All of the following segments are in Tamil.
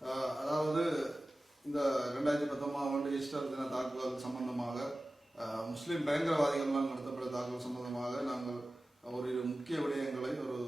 அதாவது இந்த ரெண்டாயிரத்தி பத்தொன்பதாம் ஆண்டு ஈஸ்டர் தின தாக்குதல் சம்பந்தமாக முஸ்லீம் பயங்கரவாதிகள்லாம் பயங்கரவாதிகளால் நடத்தப்பட்ட தாக்குதல் சம்பந்தமாக நாங்கள் ஒரு முக்கிய விடயங்களை ஒரு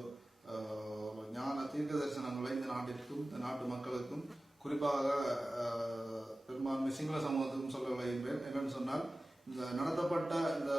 ஞான தீர்க்க தரிசனங்களை இந்த நாட்டிற்கும் இந்த நாட்டு மக்களுக்கும் குறிப்பாக பெரும்பான்மை சிங்கள சமூகத்துக்கும் சொல்ல விளைகின்றேன் என்னன்னு சொன்னால் இந்த நடத்தப்பட்ட இந்த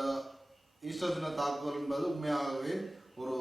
ஈஸ்டர் தின தாக்குதல் என்பது உண்மையாகவே ஒரு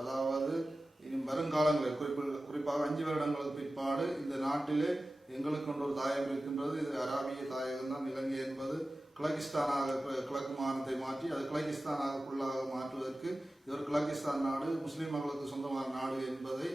அதாவது இனி வருங்காலங்களில் குறிப்பிட்ட குறிப்பாக அஞ்சு வருடங்களுக்கு பிற்பாடு இந்த நாட்டிலே எங்களுக்கு கொண்ட ஒரு தாயகம் இருக்கின்றது. இது அராபிய தாயகம் தான் இலங்கை என்பது கிழக்கிஸ்தானாக கிழக்கு மாநிலத்தை மாற்றி அது கிழக்கிஸ்தானாக ஃபுல்லாக மாற்றுவதற்கு இது ஒரு கிழக்கிஸ்தான் நாடு. முஸ்லீம் மக்களுக்கு சொந்தமான நாடு என்பதை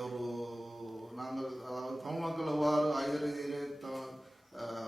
ஒரு நாங்கள் அதாவது தமிழ் மக்கள் எவ்வாறு ஆயுத ரீதியிலே த-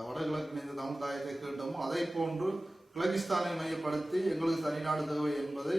வடகிழக்கு இணைந்த தமிழ் தாயத்தை கேட்டோமோ அதை போன்று கிழக்கிஸ்தானை மையப்படுத்தி எங்களுக்கு தனிநாடு தேவை என்பதை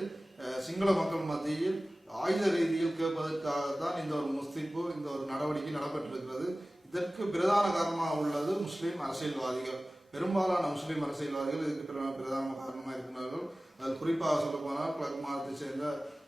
சிங்கள மக்கள் மத்தியில் ஆயுத ரீதியில் கேட்பதற்காக தான் இந்த ஒரு முஸ்திப்பு இந்த ஒரு நடவடிக்கை நடைபெற்றிருக்கிறது. இதற்கு பிரதான காரணமாக உள்ளது முஸ்லீம் அரசியல்வாதிகள். பெரும்பாலான முஸ்லீம் அரசியல்வாதிகள் இதுக்கு பிரதான காரணமாக இருக்கிறார்கள் அதில் குறிப்பாக சொல்ல போனால் கிழக்கு மாநிலத்தை சேர்ந்த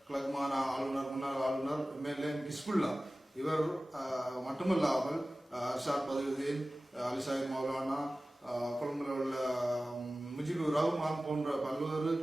கிழக்கு மாநில ஆளுநர் முன்னாள் ஆளுநர் எம்எல்ஏ கிஸ்புல்லா. இவர் மட்டுமல்லாமல் அர்ஷாத் பதவிதீன் அலி மௌலானா கொழும்புல உள்ள உம், முஜிபுர் ரஹ்மான் போன்ற பல்வேறு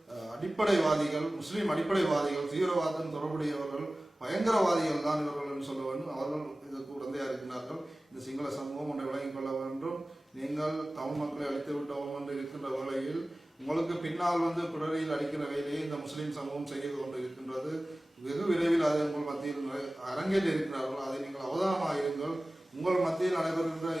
அடிப்படைவாதிகள் முஸ்லீம் அடிப்படைவாதிகள் தீவிரவாதம் தொடர்புடையவர்கள் பயங்கரவாதிகள் தான் இவர்கள் என்று சொல்ல வேண்டும். அவர்கள் இதற்கு உடந்தையாக இருக்கிறார்கள். இந்த சிங்கள சமூகம் ஒன்றை விளங்கிக் கொள்ள வேண்டும். நீங்கள் தமிழ் மக்களை அழித்து விட்டோம் என்று இருக்கின்ற வேளையில் உங்களுக்கு பின்னால் வந்து பிறரியில் அடிக்கிற வேலையை இந்த முஸ்லீம் சமூகம் செய்து கொண்டு இருக்கின்றது. வெகு விரைவில் அதை உங்கள் மத்தியில் நிறை- இருக்கிறார்கள். அதை நீங்கள் அவதானமாக இருங்கள். உங்கள் மத்தியில் நடைபெறுகின்ற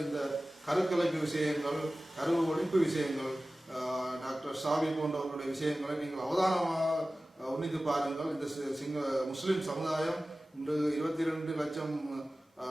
இந்த கருக்கலைப்பு விஷயங்கள் கரு ஒழிப்பு விஷயங்கள் டாக்டர் ஷாவி போன்றவர்களுடைய விஷயங்களை நீங்கள் அவதானமாக உன்னித்து பாருங்கள். இந்த சிங்க முஸ்லீம் சமுதாயம் இன்று இருபத்தி ரெண்டு லட்சம்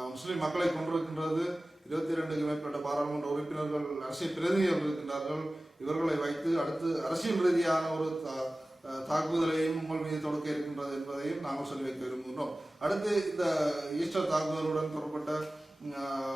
முஸ்லீம் மக்களை கொண்டிருக்கின்றது. இருபத்தி ரெண்டுக்கு மேற்பட்ட பாராளுமன்ற உறுப்பினர்கள் அரசியல் பிரதிநிதிகள் இருக்கின்றார்கள். இவர்களை வைத்து அடுத்து அரசியல் ரீதியான ஒரு தா- தாக்குதலையும் உங்கள் மீது தொடுக்க இருக்கின்றது என்பதையும் நாங்கள் சொல்லி வைக்க விரும்புகின்றோம். அடுத்து இந்த ஈஸ்டர் தாக்குதலுடன் தொடர்பட்ட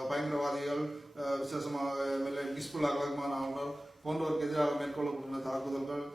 பயங்கரவாதிகள் விசேஷமாக எம்எல்ஏ கிஸ்புல்லா கலகமான ஆளுநர் தாக்குதல்கள்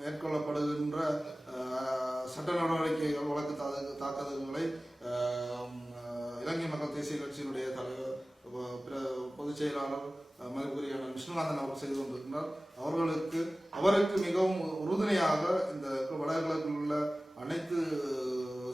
மேற்கொள்ளப்படுகின்ற சட்ட நடவடிக்கைகள் வழக்கு தாக்குதல்களை இலங்கை மக்கள் தேசிய கட்சியினுடைய தலைவர் பொதுச் செயலாளர் மதிப்புரியான விஷ்ணுநாதன் விஷ்ணுகாந்தன் அவர் செய்து கொண்டிருக்கிறார். அவர்களுக்கு அவருக்கு மிகவும் உறுதுணையாக இந்த வடகிழக்கில் உள்ள அனைத்து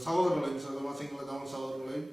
சகோதரர்களையும் சகோதரமா சிங்கள தமிழ் சகோதரர்களையும்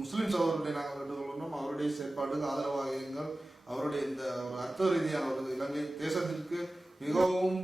முஸ்லிம் சகோதரர்களை நாங்கள் வேண்டுகொள்கின்றோம் அவருடைய செயற்பாட்டுக்கு ஆதரவாக இருங்கள் அவருடைய இந்த ஒரு அர்த்த ரீதியான ஒரு இலங்கை தேசத்திற்கு மிகவும்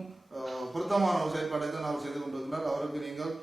பொருத்தமான ஒரு செயற்பாட்டை தான் அவர் செய்து கொண்டிருக்கிறார். அவருக்கு நீங்கள்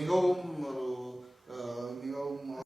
மிகவும் ஒரு மிகவும்